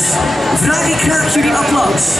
vraag ik graag jullie applaus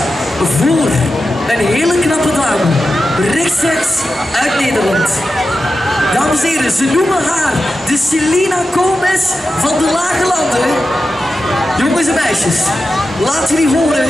voor een hele knappe dame, rechtstreeks uit Nederland. Dames en heren, ze noemen haar de Selena Gomez van de Lage Landen. Jongens en meisjes, laat jullie horen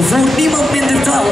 voor niemand minder dan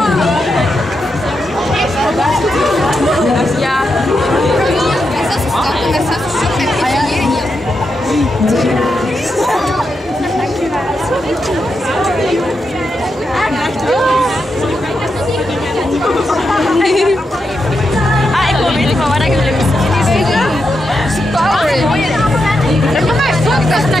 echt naar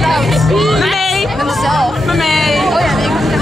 mee. Ik Met mezelf. Oh ja, nee, ik moet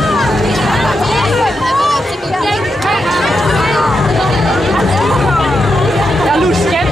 Jaloers, ja?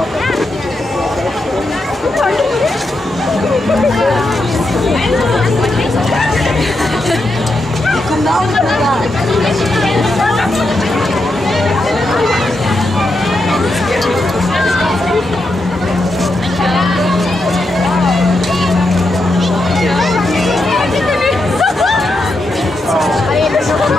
Ja.